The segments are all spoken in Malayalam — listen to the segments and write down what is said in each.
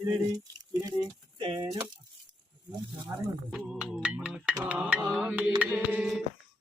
ഇരടി ഇരടി തേനും മക്കാമിലെ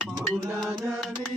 മൗലനീലവാസിലെ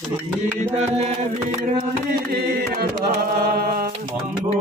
ഇമ്മപ്പൂവായ പുതുപോലെ മമ്പുറപ്പൂമകാമിലെ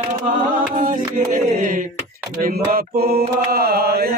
മൗലനീലവാസിലെ ഇമ്മപ്പൂവായ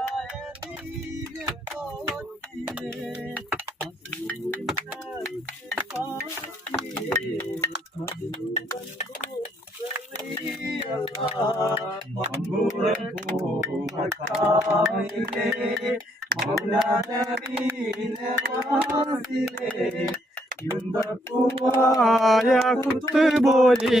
ൂവായ കുത്തുപോലി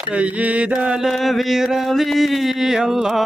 സയ്യിദല വിറലി അല്ലാ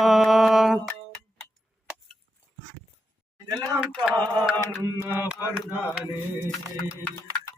ഇതെല്ലാം കാണുന്ന ഫർദാനെ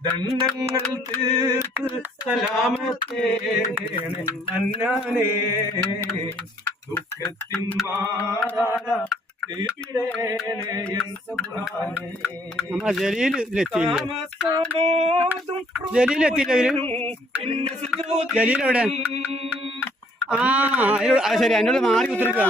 ദണ്ഡങ്ങൾ തീർത്ത് സലാമത്തേ അന്നാനെ. ദുഃഖത്തിൻ മാറാല? ആ ശരി എന്നോട് മാറി കുത്തിരിക്കുക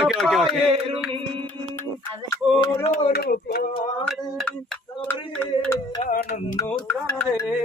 ഓക്കെ, ഓക്കെ, ഓക്കെ. പാടണെന്നോർക്കാതെ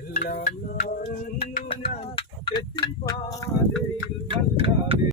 എല്ലാം ഞാൻ തെറ്റിപ്പാതയിൽ വല്ലാതെ